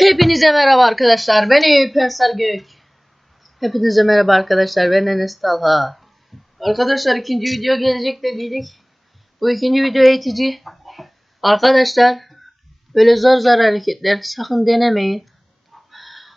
Hepinize merhaba arkadaşlar. Ben Eyüp Gök. Hepinize merhaba arkadaşlar. Ben Enes Talha. Arkadaşlar ikinci video gelecek dediydik. Bu ikinci video eğitici. Arkadaşlar böyle zor zor hareketler sakın denemeyin.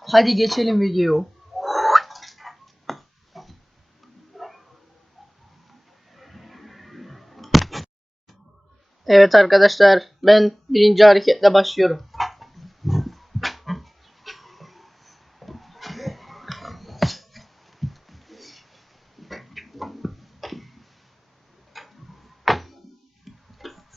Hadi geçelim videoya. Evet arkadaşlar ben birinci hareketle başlıyorum.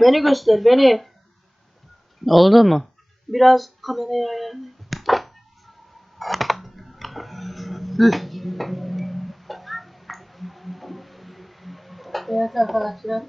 Beni göster beni. Oldu mu? Biraz kameraya ayarla. Evet arkadaşlar.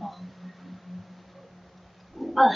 Ah. Ah.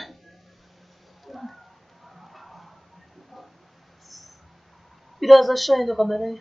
Biraz aşağı indir kamerayı.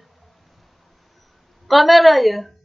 Kamerayı.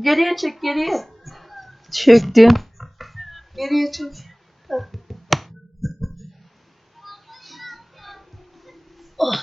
Geriye çek geriye. Çöktüm. Geriye çek. Heh. Oh.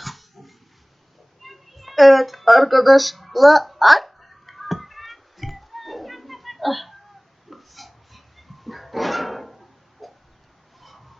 Evet arkadaşlar. Ah.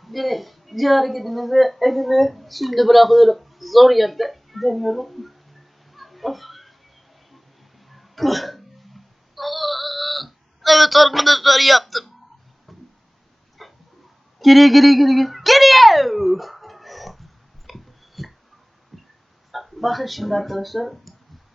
Birinci hareketimizi elimi şimdi bırakıyorum. Zor yerde deniyorum. Of. Evet arkadaşlar yaptım. Geriye geriye geriye geriye. Geriye! Bakın şimdi arkadaşlar.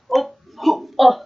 Hop hop ah.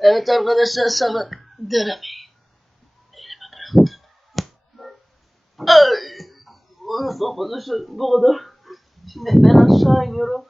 Evet arkadaşlar sakın denemeyin. Elime bıraktım. Ay. Arkadaşlar bu kadar. Şimdi ben aşağı iniyorum.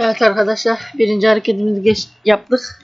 Evet arkadaşlar birinci hareketimizi geç yaptık.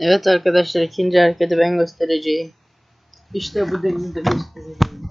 Evet arkadaşlar ikinci hareketi ben göstereceğim. İşte bu demini de göstereceğim.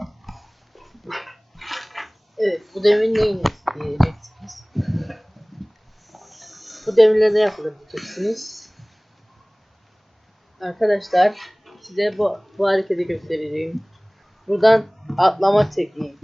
Evet bu demin neyini diyeceksiniz. Bu demirle ne yapılır diyeceksiniz. Arkadaşlar size bu, bu hareketi göstereceğim. Buradan atlama tekniği.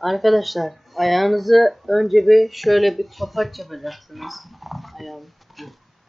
Arkadaşlar ayağınızı önce bir şöyle bir topaç yapacaksınız. Ayağınızı,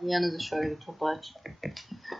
ayağınızı şöyle bir topaç.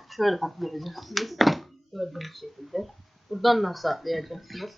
Şöyle atlayacaksınız. Gördüğünüz şekilde. Buradan nasıl atlayacaksınız?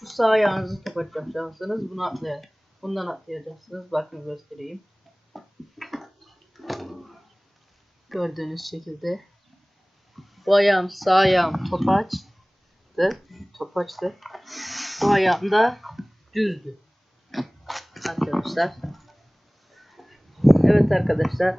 Şu sağ ayağınızı topaç yapacaksınız. Bunu atlay Bundan atlayacaksınız. Bakın göstereyim. Gördüğünüz şekilde. Bu ayağım sağ ayağım topaçtı. Topaçtı. Bu ayağım da düzdü. Arkadaşlar. Evet arkadaşlar.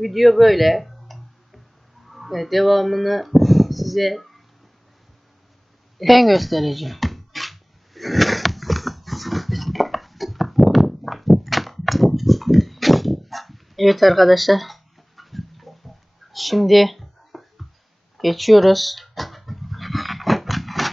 Video böyle. Yani devamını size Ben göstereceğim. Evet arkadaşlar. Şimdi geçiyoruz.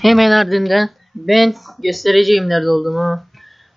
Hemen ardından ben göstereceğim nerede olduğumu.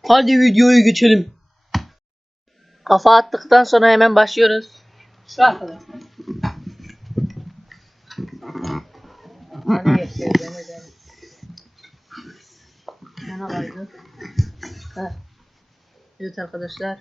Hadi videoyu geçelim. Kafa attıktan sonra hemen başlıyoruz. Şu arkadaşlar. Yapıyor demeden. Yana. Ha. Evet arkadaşlar.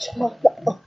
Çıkmakla.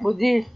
Bu değil.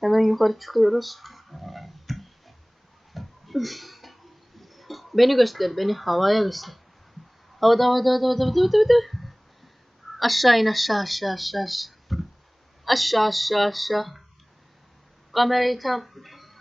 Hemen yukarı çıkıyoruz. beni göster, beni havaya göster. Havada, havada, havada, havada, havada, havada. Aşağı in, aşağı, aşağı, aşağı. Aşağı, aşağı, aşağı. Kamerayı tam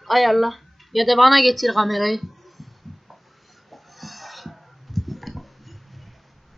ayarla. Ya da bana getir kamerayı.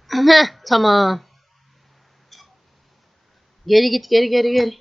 Heh, tamam. Geri git geri geri geri.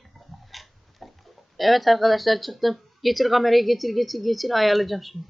Evet arkadaşlar çıktım. Getir kamerayı getir getir getir ayarlayacağım şimdi.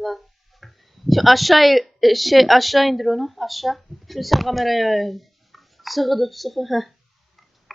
Lan. Şu aşağı e, şey aşağı indir onu aşağı. Şimdi sen kameraya sıkı tut sıkı. Heh.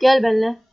Gel benimle.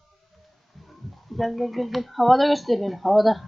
Gel gel gel gel. Havada göster beni havada.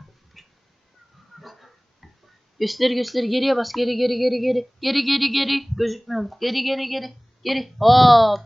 Göster göster. Geriye bas. Geri geri geri geri. Geri geri geri. Gözükmüyor geri geri geri. Geri. Hop.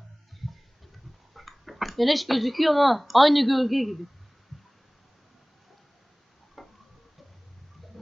Güneş gözüküyor ama aynı gölge gibi.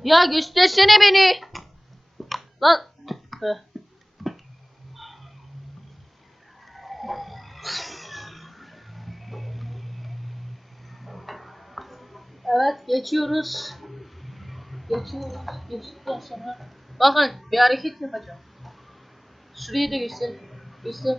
Ya göstersene beni. Lan. Heh. Geçiyoruz Geçiyoruz. Geçtikten sonra bakın bir hareket yapacağım. Şurayı da göster. Göster.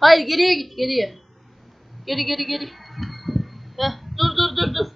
Hayır geriye git geriye. Geri geri geri. Heh, dur dur dur dur.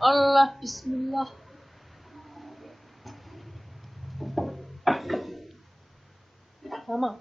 Allah bismillah. Tamam.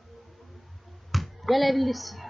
Gelebilirsin.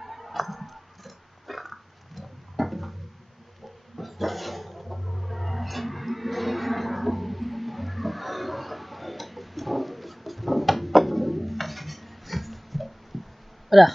Bırak.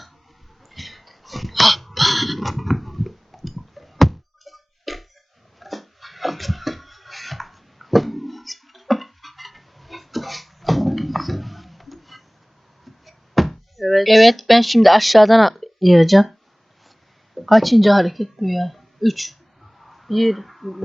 Evet. Evet ben şimdi aşağıdan atlayacağım. Kaçıncı hareket bu ya? 3. 1.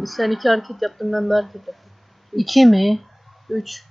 Sen iki hareket yaptın ben bir hareket yaptım. 2 mi? 3.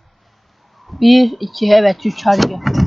1, 2 evet 3 hareket.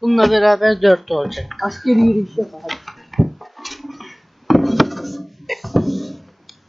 Bununla beraber 4 olacak. Askeri yürüyüş yap hadi.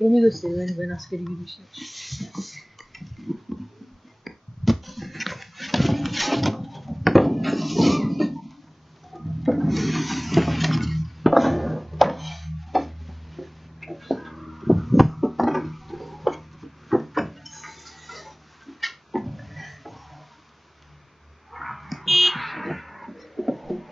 Beni göster beni ben askeri yürüyüş yapacağım.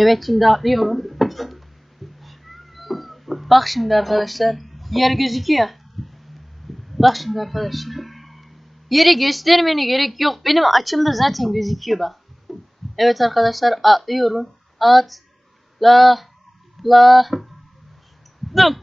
Evet şimdi atlıyorum. Bak şimdi arkadaşlar. Yer gözüküyor. Bak şimdi arkadaşlar. Yeri göstermene gerek yok. Benim açımda zaten gözüküyor bak. Evet arkadaşlar atlıyorum. At. La. La. Dım.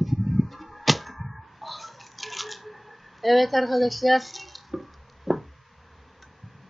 Evet arkadaşlar.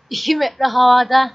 2 metre havada.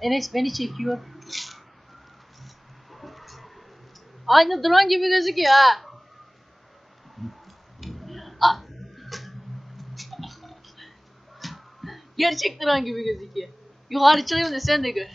Enes beni çekiyor. Aynı drone gibi gözüküyor ha. Ah. Gerçek drone gibi gözüküyor. Yukarı çıkayım da sen de gör.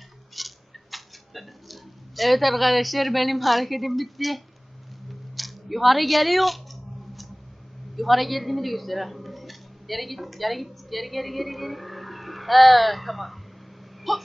Evet arkadaşlar benim hareketim bitti. Yukarı geliyor. Yukarı geldiğimi de göster ha. Geri git, geri git, geri geri geri geri. He tamam. Hop.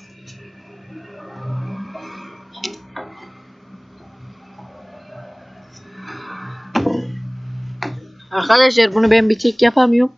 Arkadaşlar bunu ben bir tek yapamıyorum.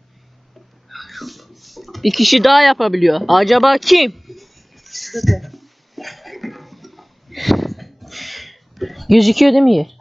Bir kişi daha yapabiliyor. Acaba kim? Gözüküyor değil mi yer?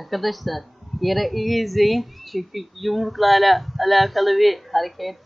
Arkadaşlar yere iyi izleyin. Çünkü yumrukla ala- alakalı bir hareket.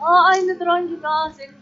Aa aynı drone gibi aa senin.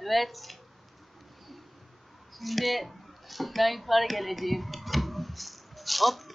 Evet. Şimdi ben yukarı geleceğim. Hop.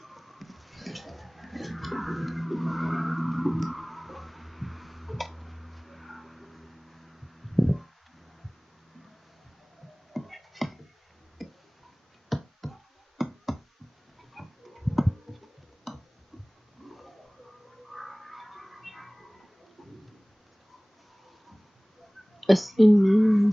Esmin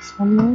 Sana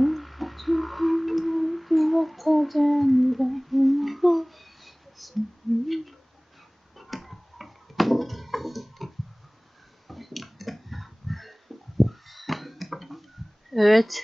Evet.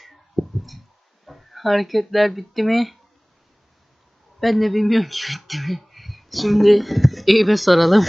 Hareketler bitti mi? Ben de bilmiyorum ki bitti mi. Şimdi Eyüp'e soralım.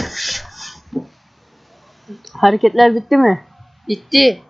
Hareketler bitti mi? Bitti.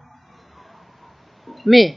Mi?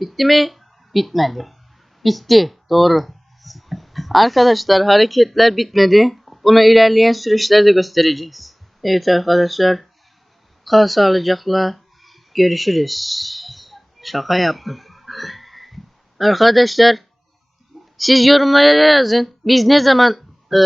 Bitti mi? Bitmedi. Bitti. Doğru. Arkadaşlar hareketler bitmedi. Bunu ilerleyen süreçlerde göstereceğiz. Evet arkadaşlar. Kal sağlıcakla. Görüşürüz. Şaka yaptım. Arkadaşlar siz yorumlara yazın. Biz ne zaman e,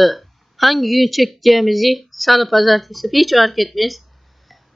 hangi gün çekeceğimizi salı pazartesi hiç fark etmez.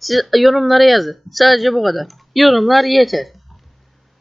Siz yorumlara yazın. Sadece bu kadar. Yorumlar yeter.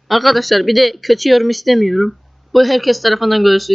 Arkadaşlar bir de kötü yorum istemiyorum. Bu herkes tarafından gözü,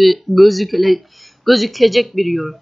gözükecek bir yorum.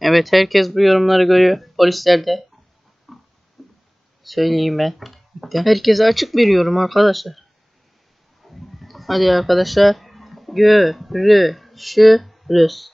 Evet herkes bu yorumları görüyor. Polisler de. Söyleyeyim ben. Herkese açık bir yorum arkadaşlar. Hadi arkadaşlar. Görüşürüz.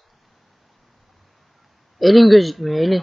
Elin gözükmüyor elin.